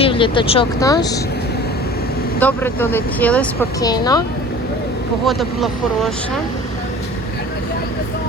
Сів літачок наш. Добре долетіли, спокійно. Погода була хороша.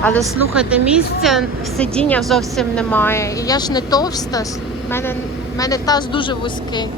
Але слухайте, місця в сидіннях зовсім немає. І я ж не товста, в мене, мене таз дуже вузький,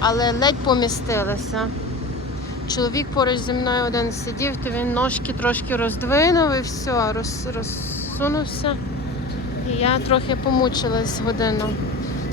але ледь помістилася. Чоловік поруч зі мною один сидів, то він ножки трошки роздвинув і все, роз, розсунувся. І я трохи помучилась годину.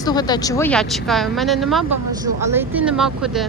Слухайте, чого я чекаю? У мене нема багажу, але йти нема куди.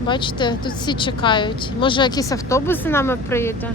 Бачите, тут всі чекають. Може якийсь автобус за нами приїде?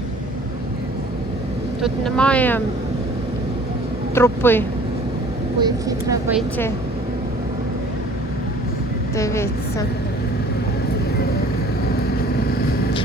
Тут немає тропи, по якій треба йти. Дивіться.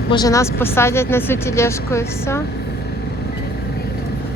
Може нас посадять на цю тележку і все?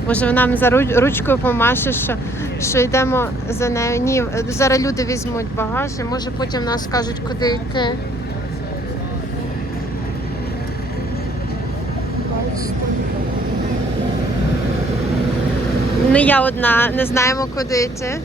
Може нам за ручкою помаше, що, що йдемо за нею. Ні, зараз люди візьмуть багаж, і може потім нас скажуть, куди йти. Не я одна, не знаємо, куди йти.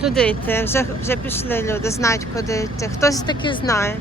Туди йти, вже, вже пішли люди, знають, куди йти. Хтось таки знає.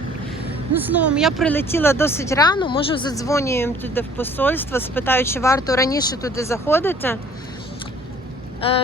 Ну, словом, я прилетіла досить рано, може задзвонюємо туди в посольство, спитаю, чи варто раніше туди заходити. Е,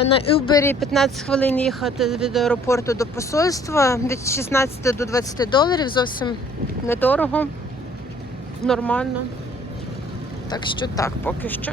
На Uber 15 хвилин їхати від аеропорту до посольства від 16 до 20 доларів, зовсім недорого, нормально. Так що так, поки що.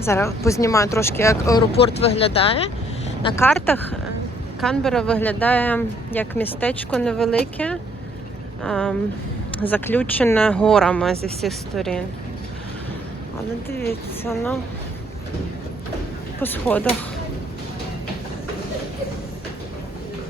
Зараз познімаю трошки, як аеропорт виглядає. На картах Канбера виглядає як містечко невелике, ем, заключене горами зі всіх сторін. Але дивіться, ну, по сходах.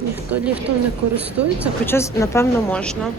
Ніхто ліфтом не користується, хоча, напевно, можна.